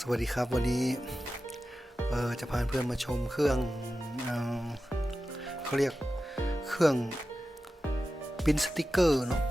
สวัสดีครับวันนี้เออจะพาเพื่อนมาชมเครื่องเออเขาเรียกเครื่องปิ้นสติกเกอร์เนาะ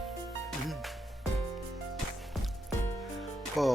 ก็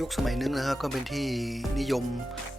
ยุคสมัยนึงนะครับก็เป็นที่นิยม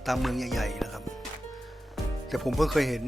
ตามเมืองใหญ่ๆนะครับ แต่ผมเพิ่งเคยเห็น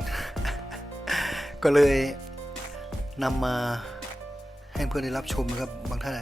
ก็เลยนำมาให้เพื่อนได้รับชมนะครับบางท่าน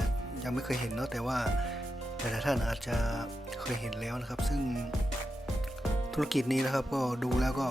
ยังไม่เคยเห็นเนาะแต่ว่า หลายท่านอาจจะเคยเห็นแล้วนะครับ ซึ่งธุรกิจนี้นะครับก็ดูแล้วก็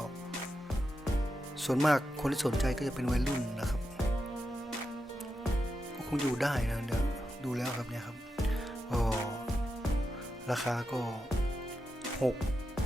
ส่วนมากคนที่สนใจก็จะเป็นวัยรุ่นนะครับก็คงอยู่ได้นะเดี๋ยวดูแล้วครับเนี่ยครับก็ราคาก็หก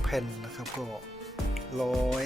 แผ่นนะครับก็ร้อย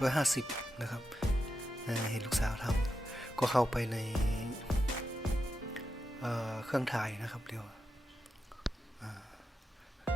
ร้อยห้าสิบนะครับเเห็นลูกสาวทำก็เข้าไปในเเครื่องถ่ายนะครับเดี๋ยว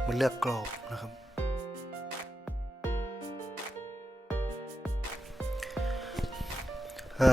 มันเลือกกรอบนะครับ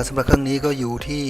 สำหรับเครื่องนี้ก็อยู่ที่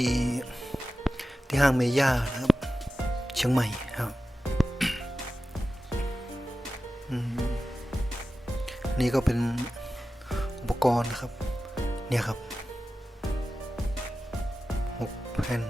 ที่ห้างเมย่านะครับ เชียงใหม่ครับนี่ก็เป็นอุปกรณ์นะครับ เนี่ยครับหกแผ่น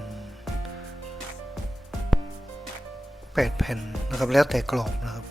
แปดแผ่นนะครับ แล้วแต่กรอบนะครับ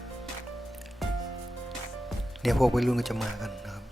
เนี่ยวพวกวัยรุ่นก็จะมากันนะครับ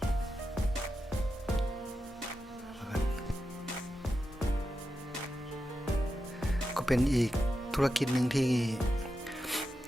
ก็เป็นอีกธุรกิจหนึ่งที่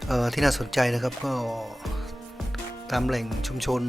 เอ่อที่น่าสนใจนะครับก็ตามแหล่งชุมชน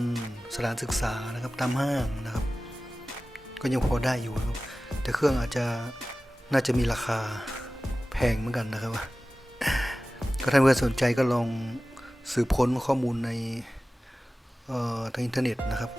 สถานศึกษานะครับตามห้างนะครับ ก็ยังพอได้อยู่ครับแต่เครื่องอาจจะน่าจะมีราคาแพงเหมือนกันนะครับก็ท่านเพื่อนสนใจก็ลองสืบค้นข้อมูลใน ทางอินเทอร์เน็ตนะครับ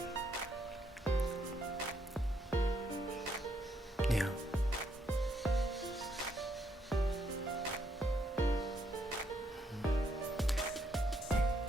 เนี่ย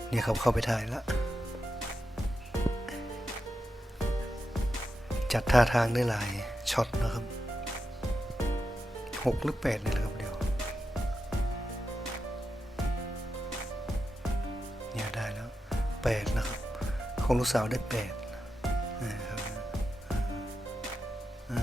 เนี่ยครับเข้าไปถ่ายแล้วจัดท่าทางได้หลายช็อตนะครับหกหรือแปดนี่แหละครับเดี๋ยวเนี่ยได้แล้วแปดนะครับ ของลูกสาวได้แปดนะครับอ่า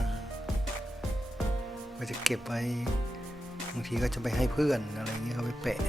ก็จะเก็บไว้บางทีก็จะไปให้เพื่อนอะไรเงี้ยเขาไปแปะ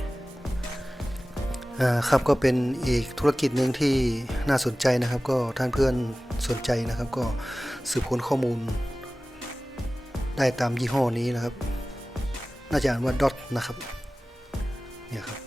ครับก็เป็นอีกธุรกิจหนึ่งที่น่าสนใจนะครับ ก็ท่านเพื่อนสนใจนะครับ ก็สืบค้นข้อมูล ได้ตามยี่ห้อนี้นะครับ น่าจะอ่านว่าดอทนะครับเนี่ยครับ